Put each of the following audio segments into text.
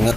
ingat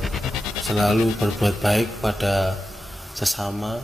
selalu berbuat baik pada sesama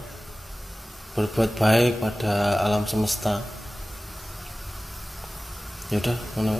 berbuat baik pada alam semesta. Yaudah mana?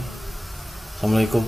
Assalamualaikum.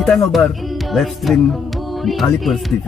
Kita ngobrol live stream di Alipers TV.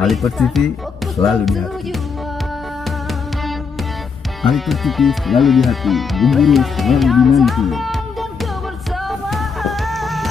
Alipers TV selalu di hati. Alipers TV selalu di hati, Bung selalu dinanti.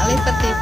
Alipers TV,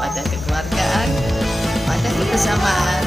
wadah kekeluargaan, wadah kebersamaan,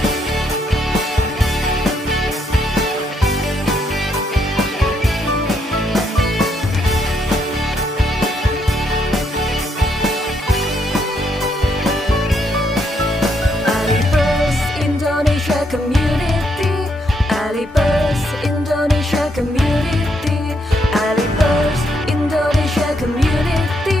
Community. Alibus Indonesia Community. Alibus Indonesia Community.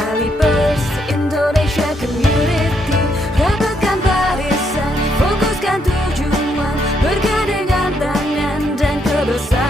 Alibus Indonesia Community. Rapatkan barisan Fokuskan tujuan Bergandengan tangan dan kebesaran.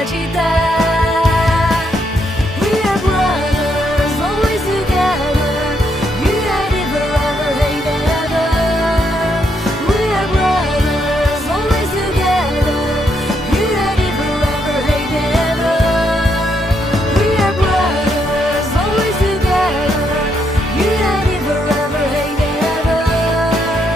acreditar.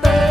birthday.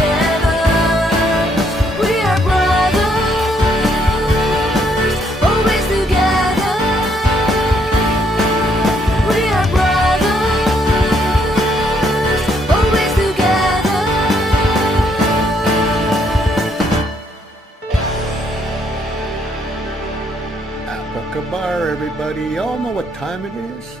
Akbar, everybody. Y'all know what time it is?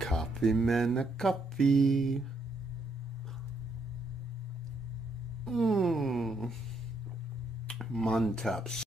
Coffee man, a coffee. Mmm. Montaps.